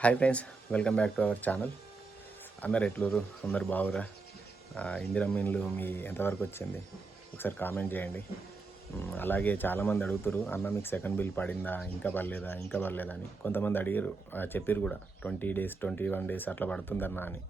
Hi friends welcome back to our channel అందరు ఎట్లూరు అందరు బాగురా ఇందిరా మీన్లు మీ ఎంతవరకు వచ్చింది? ఒకసారి కామెంట్ చేయండి. అలాగే చాలామంది అడుగుతారు అన్న మీకు సెకండ్ బిల్ పడిందా? ఇంకా పడలేదా? ఇంకా పడలేదా అని. కొంతమంది అడిగారు చెప్పారు కూడా. Twenty days twenty one days అట్లా పడుతుందన్నా అని.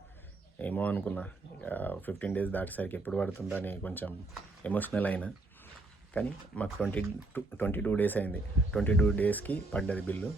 ఏమో అనుకున్నా. ఫిఫ్టీన్ డేస్ దాటేసరికి ఎప్పుడు పడుతుందని కొంచెం ఎమోషనల్ అయినా. కానీ మాకు twenty two twenty two days అయింది. ట్వంటీ టూ డేస్కి పడ్డది బిల్లు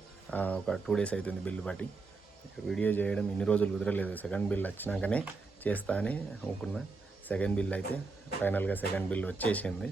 ఒక టూ డేస్ అవుతుంది బిల్లు బట్టి వీడియో చేయడం ఇన్ని రోజులు కుదరలేదు. సెకండ్ బిల్ వచ్చినాకనే చేస్తా అని అనుకున్నా. సెకండ్ బిల్ అయితే ఫైనల్గా సెకండ్ బిల్ వచ్చేసింది.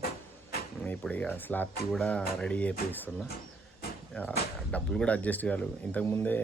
ఇప్పుడు ఇక స్లాబ్కి కూడా రెడీ చేపిస్తున్నా. డబ్బులు కూడా అడ్జస్ట్ కాదు ఇంతకుముందే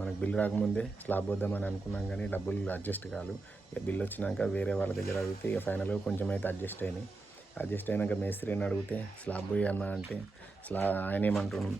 మనకు బిల్ రాకముందే స్లాబ్ వద్దామని అనుకున్నాం కానీ డబ్బులు అడ్జస్ట్ కాదు ఇక బిల్ వచ్చినాక వేరే వాళ్ళ దగ్గర అడిగితే ఇక ఫైనల్గా కొంచెం అయితే అడ్జస్ట్ అయినాయి. అడ్జస్ట్ అయినాక మేస్త్రిని అడిగితే స్లాబ్ పోయి అన్న అంటే స్లా ఆయన ఏమంటుండు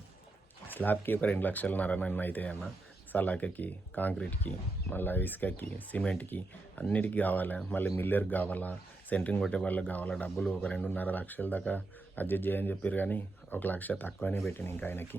స్లాబ్కి ఒక రెండు లక్షలన్నర నన్ను అయితే అన్న సలాకకి కాంక్రీట్కి మళ్ళీ ఇసుకకి సిమెంట్కి అన్నిటికీ కావాలా? మళ్ళీ మిల్లర్కి కావాలా? సెంట్రింగ్ కొట్టే వాళ్ళకి కావాలా? డబ్బులు ఒక రెండున్నర లక్షల దాకా అడ్జస్ట్ చేయని చెప్పారు కానీ ఒక లక్ష తక్కువనే పెట్టిన ఇంకా ఆయనకి.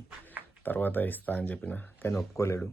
తర్వాత ఇస్తా అని చెప్పిన కానీ ఒప్పుకోలేడు.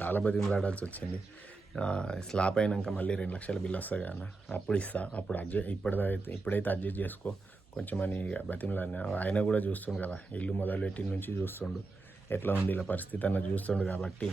చాలా బతిమలాడాల్సి వచ్చింది. స్లాప్ అయినాక మళ్ళీ రెండు లక్షల బిల్ వస్తుంది అన్న. అప్పుడు ఇస్తా అప్పుడు అడ్జస్ట్ ఇప్పుడైతే ఇప్పుడైతే అడ్జస్ట్ చేసుకో. కొంచెం అని ఇక బతిమలాడిన. ఆయన కూడా చూస్తుండు కదా ఇల్లు మొదలుపెట్టి నుంచి చూస్తుండు. ఎట్లా ఉంది ఇలా పరిస్థితి అన్న చూస్తుండు కాబట్టి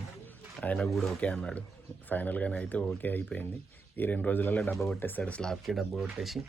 ఆయన కూడా ఓకే అన్నాడు. ఫైనల్గానే అయితే ఓకే అయిపోయింది. ఈ రెండు రోజులలో డబ్బా కొట్టేస్తాడు స్లాబ్కి డబ్బా కొట్టేసి.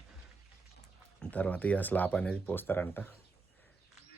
తర్వాత ఇక స్లాబ్ అనేది పోస్తారంట.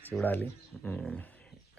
చూడాలి.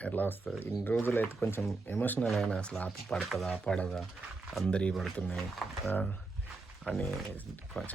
ఎట్లా వస్తుంది? ఇన్ని రోజులు అయితే కొంచెం ఎమోషనల్ అయినా స్లాబ్ పడుతుందా పడదా? అందరి పడుతున్నాయి. అని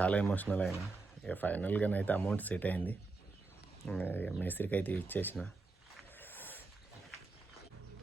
చాలా ఎమోషనల్ అయినా. ఇక ఫైనల్గానైతే అమౌంట్ సెట్ అయింది. ఇక మేస్త్రికి అయితే ఇచ్చేసిన.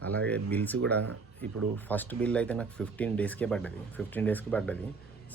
అలాగే బిల్స్ కూడా ఇప్పుడు ఫస్ట్ బిల్ అయితే నాకు ఫిఫ్టీన్ డేస్కే పడ్డది. ఫిఫ్టీన్ డేస్కి పడ్డది.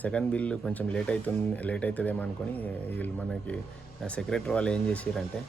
సెకండ్ బిల్ కొంచెం లేట్ అవుతుంది లేట్ అవుతుందేమో అనుకొని వీళ్ళు మనకి సెక్రటరీ వాళ్ళు ఏం చేసారంటే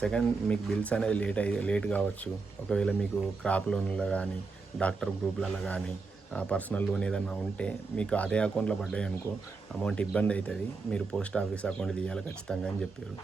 సెకండ్ మీకు బిల్స్ అనేది లేట్ అయ్యి లేట్ కావచ్చు. ఒకవేళ మీకు క్రాప్ లోన్లో కానీ డాక్టర్ గ్రూప్లలో కానీ పర్సనల్ లోన్ ఏదైనా ఉంటే మీకు అదే అకౌంట్లో పడ్డాయి అనుకో అమౌంట్ ఇబ్బంది అవుతుంది మీరు పోస్ట్ ఆఫీస్ అకౌంట్ తీయాలి ఖచ్చితంగా అని చెప్పారు.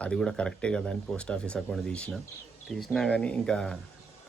అది కూడా కరెక్టే కదా అని పోస్ట్ ఆఫీస్ అకౌంట్ తీసిన. తీసినా కానీ ఇంకా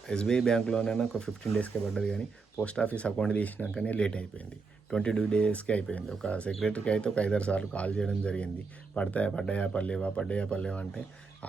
ఎస్బీఐ బ్యాంక్లోనైనా ఒక ఫిఫ్టీన్ డేస్కే పడ్డది కానీ పోస్ట్ ఆఫీస్ అకౌంట్ తీసినాకనే లేట్ అయిపోయింది. ట్వంటీ టూ డేస్కి అయిపోయింది. ఒక సెక్రటరీకి అయితే ఒక ఐదారు సార్లు కాల్ చేయడం జరిగింది. పడతాయా పడ్డాయా పర్లేవా పడ్డాయా పర్లేవా అంటే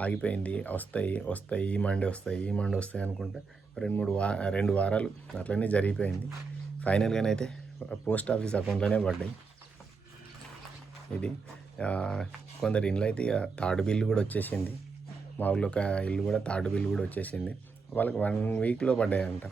ఆగిపోయింది. వస్తాయి వస్తాయి ఈ మండే వస్తాయి ఈ మండే వస్తాయి అనుకుంటే రెండు మూడు వా రెండు వారాలు అట్లనే జరిగిపోయింది. ఫైనల్గానైతే పోస్ట్ ఆఫీస్ అకౌంట్లోనే పడ్డాయి. ఇది కొందరు ఇండ్లు అయితే ఇక థర్డ్ బిల్లు కూడా వచ్చేసింది. మా ఊళ్ళో ఒక ఇల్లు కూడా థర్డ్ బిల్లు కూడా వచ్చేసింది. వాళ్ళకి వన్ వీక్లో పడ్డాయంట.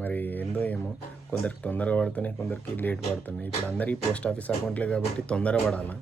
మరి ఏందో ఏమో కొందరికి తొందరగా పడుతున్నాయి కొందరికి లేట్ పడుతున్నాయి. ఇప్పుడు అందరికీ పోస్ట్ ఆఫీస్ అకౌంట్లే కాబట్టి తొందర పడాలా?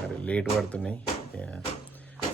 మరి లేట్ పడుతున్నాయి.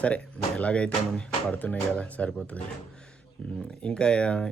సరే ఎలాగైతే మనం పడుతున్నాయి కదా సరిపోతుంది. ఇంకా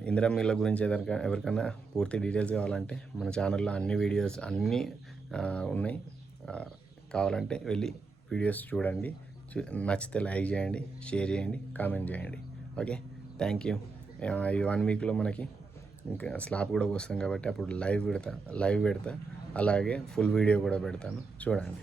ఇందిరా మిల్ల గురించి ఎవరికైనా ఎవరికైనా పూర్తి డీటెయిల్స్ కావాలంటే మన ఛానల్లో అన్ని వీడియోస్ అన్నీ ఉన్నాయి. కావాలంటే వెళ్ళి వీడియోస్ చూడండి. నచ్చితే లైక్ చేయండి షేర్ చేయండి కామెంట్ చేయండి. ఓకే? థ్యాంక్ యూ ఈ వన్ వీక్లో మనకి ఇంకా స్లాబ్ కూడా వస్తాం కాబట్టి అప్పుడు లైవ్ పెడతా లైవ్ పెడతా. అలాగే ఫుల్ వీడియో కూడా పెడతాను. చూడండి.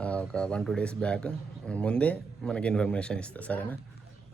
ఒక వన్ టూ డేస్ బ్యాక్. ముందే మనకి ఇన్ఫర్మేషన్ ఇస్తా సరేనా?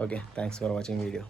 Okay thanks for watching video.